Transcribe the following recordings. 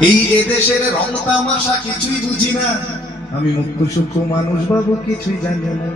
এই এদেশের রং তামাশা কিছুই বুঝি না। আমি মুক্ত সূক্ষ্ম মানুষ বাবু, কিছুই জানি না।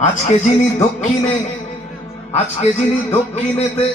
আজকে যিনি দক্ষিণে, আজকে যিনি দক্ষিণেতে,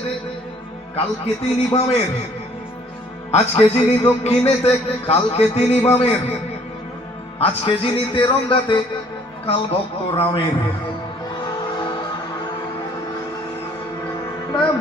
কালকে তিনি বামের। আজকে যিনি দক্ষিণেতে, কালকে তিনি বামের। আজকে যিনি তেরঙ্গাতে, কাল ভক্ত রামের।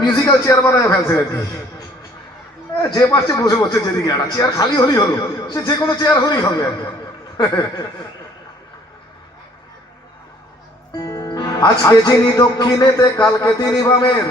মিউজিক্যাল চেয়ার বানায় ফেলছে যে পারছে বসে বসে যেদিকে একটা চেয়ার খালি হলেই হলো। সে যে কোনো চেয়ার হলেই হবে। আজকে যিনি দক্ষিণেতে, কালকে তিনি বামের।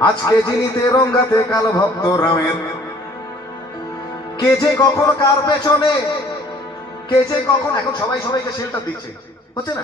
আজকে যিনি তেরঙ্গাতে, কাল ভক্ত রামের। কে যে কখন কার পেছনে, কে যে কখন, এখন সবাই সবাইকে শেল্টার দিচ্ছে। হচ্ছে না?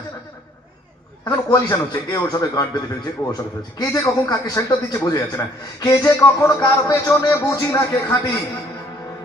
এখন কোয়ালিশন হচ্ছে এ ওর সাথে গার্ড বেঁধে ফেলছে ও ওর সাথে ফেলছে, কে যে কখন কাকে শেল্টার দিচ্ছে বোঝা যাচ্ছে না। কে যে কখন কার পেছনে বুঝি না কে খাঁটি,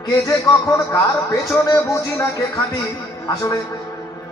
কে যে কখন কার পেছনে বুঝি না কে খাঁটি, আসলে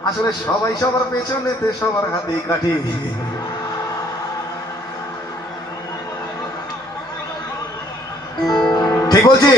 আসলে সবাই সবার পেছনেতে সবার হাতে কাঠি। ঠিক বলছি?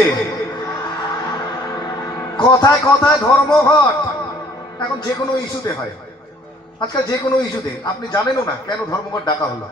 কথায় কথায় ধর্মঘট, এখন যে কোনো ইস্যুতে হয়। আজকাল যে কোনো ইস্যুতে আপনি জানেনও না কেন ধর্মঘট ডাকা হলো।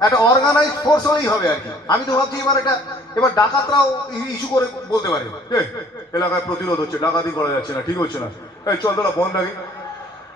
একটা অর্গানাইজ ফোর্স হলেই হবে আর কি। আমি তো ভাবছি এবার একটা এবার ডাকাতরাও ইস্যু করে বলতে পারে। "এই, এলাকায় প্রতিরোধ হচ্ছে ডাকাতি করা যাচ্ছে না ঠিক হচ্ছে না। এই চল তোরা বন্ধ রাখি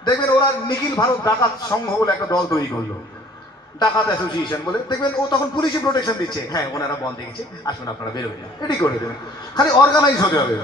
দেখবেন ওরা নিখিল ভারত ডাকাত সংঘ বলে একটা দল তৈরি করল। ডাকাত অ্যাসোসিয়েশন বলে। দেখবেন ও তখন পুলিশি প্রোটেকশন দিচ্ছে। হ্যাঁ ওনারা বন্ধ দেখেছে। আসুন আপনারা বেরোবেন। এটি করে দেবেন। খালি অর্গানাইজ হতে হবে।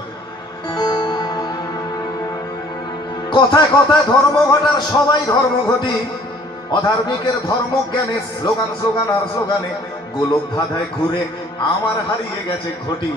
কথায় কথায় ধর্মঘটার সবাই ধর্মঘটি অধার্মিকের ধর্মজ্ঞানে স্লোগান স্লোগান আর স্লোগানে গোলক ধাঁধায় ঘুরে আমার হারিয়ে গেছে ঘটি।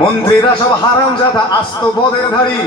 মন্ত্রীরা সব হারাম জাদা, আস্ত বদের ধারী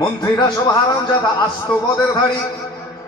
মন্ত্রীরা সব হারাম জাদা, আস্ত বদের ধারী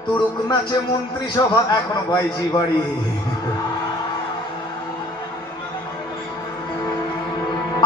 তুড়ুক নাচে মন্ত্রী সভা এখন বাইজি বাড়ি।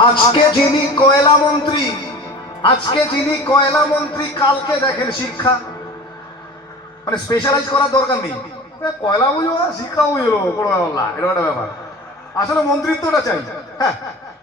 আজকে যিনি কয়লা মন্ত্রী, আজকে যিনি কয়লা মন্ত্রী, কালকে দেখেন শিক্ষা। মানে স্পেশালাইজ করার দরকার নেই। কয়লা আর শিক্ষা বুঝলো কোনো ব্যাপার এরকম একটা ব্যাপার। আসলে মন্ত্রিত্বটা চাই। হ্যাঁ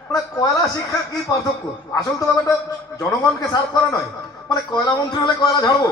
মানে কয়লা শিক্ষা কি পার্থক্য? আসল তো ব্যাপারটা জনগণকে সার্ভ করা নয়। মানে কয়লা মন্ত্রী হলে কয়লা ঝাড়বো,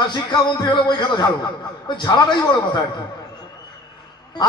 আর শিক্ষা মন্ত্রী হলে বই খাতা ঝাড়বো। ওই ঝাড়াটাই বড় কথা আর কি।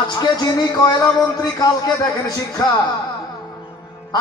আজকে যিনি কয়লা মন্ত্রী, কালকে দেখেন শিক্ষা।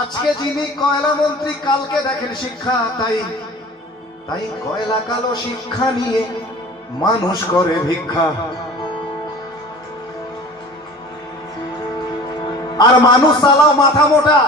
আজকে যিনি কয়লা মন্ত্রী, কালকে দেখেন শিক্ষা, তাই তাই কয়লা কালো শিক্ষা নিয়ে মানুষ করে ভিক্ষা। আর মানুষ চালাও মাথা মোটা,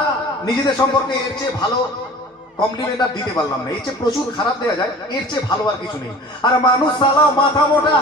নিজেদের সম্পর্কে এর চেয়ে ভালো কমপ্লিমেন্ট আর দিতে পারলাম না। এর চেয়ে প্রচুর খারাপ দেওয়া যায়, এর চেয়ে ভালো আর কিছু নেই। আর মানুষ চালাও মাথা মোটা,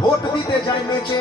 ভোট দিতে যায় নেচে।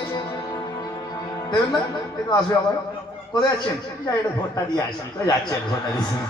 দেবেন না আসবে আবার? কোথায় যাই একটু ভোটটা দিয়ে আসি। কোথায় যাচ্ছেন ভোটটা দিয়েছেন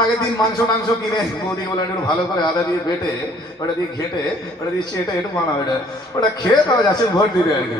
আগের দিন মাংস মাংস কিনে বৌদি বলে একটু ভালো করে আদা দিয়ে বেটে, ওটা দিয়ে ঘেটে, ওটা দিয়ে চেটে, একটু বানাও এটা। ওটা খেয়ে তারপর যাচ্ছেন ভোট দিতে আর কি।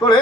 করে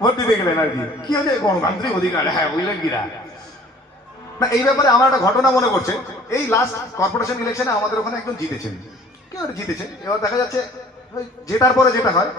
ভোট দিতে গেলেন আর কি। কি হয়েছে গণতান্ত্রিক অধিকার। হ্যাঁ বুঝলেন কিনা না? এই ব্যাপারে আমার একটা ঘটনা মনে করছে এই লাস্ট কর্পোরেশন ইলেকশনে আমাদের ওখানে একজন জিতেছেন। কেউ জিতেছে? এবার দেখা যাচ্ছে, ওই জেতার পরে যেটা হয়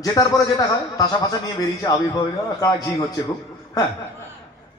জেতার পরে যেটা হয় তাসা ফাঁসা নিয়ে বেরিয়েছে আবির্ভাব কাজ ঝিং হচ্ছে খুব হ্যাঁ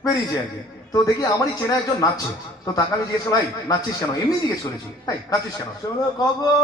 বেরিয়েছে আর কি। তো দেখি আমারই চেনা একজন নাচছে। তো তাকে আমি জিজ্ঞেস "এই, নাচছিস কেন? এমনি জিজ্ঞেস করেছি তাই নাচছিস কেন? কাকা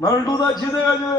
নান্টুদা জিতে গেছে।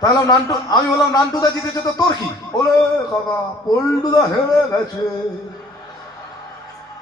তাহলে নান্টু আমি বললাম নান্টুদা জিতেছে তো তোর কি? বলে কাকা পল্টুদা হেরে গেছে।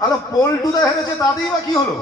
আরে পল্টুদা হেরেছে তাতেই বা কি হলো?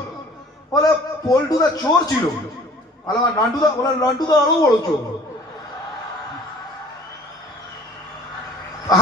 বলে পল্টুদা চোর ছিল। আমার নান্টুদা বলে নান্টুদা আরও বড় চোর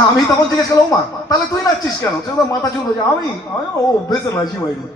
আমি তখন জিজ্ঞেস করলাম মা তাহলে তুই নাচছিস কেন সে মাথা চুল হয়েছে আমি ও বেঁচে নাচি বাইরে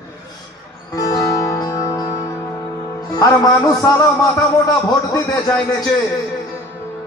আর মানুষ সালা মাথা মোটা ভোট দিতে যায় নেচে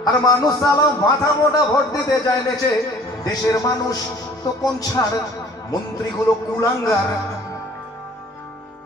আর মানুষ সালা মাথা মোটা ভোট দিতে যায় নেচে দেশের মানুষ তো কোন ছাড় মন্ত্রীগুলো কুলাঙ্গার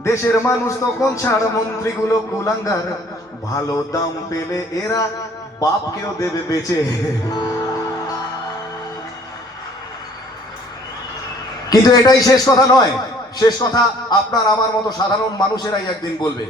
দেশের মানুষ তো কোন ছাড় মন্ত্রীগুলো কুলাঙ্গার। ভালো দাম পেলে এরা বাপকেও দেবে বেচে। কিন্তু এটাই শেষ কথা নয়। শেষ কথা আপনার আমার মতো সাধারণ মানুষেরাই একদিন বলবে।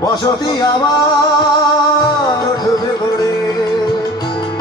বসতি আবার উঠবে ভরে,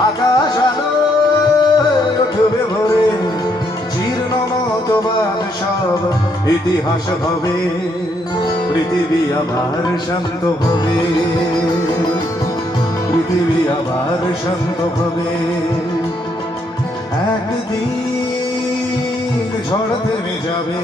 আকাশ আলো উঠবে ভরে, জীর্ণ মতবাদ সব ইতিহাস হবে, পৃথিবী আবার শান্ত হবে। পৃথিবী আবার শান্ত হবে। একদিন ঝড় থেমে যাবে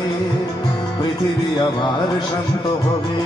পৃথিবী আবার শান্ত হবে।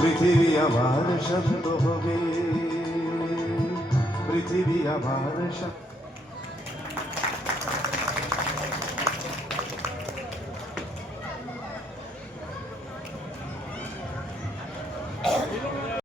পৃথিবী আবার শান্ত হবে। পৃথিবী আবার শান্ত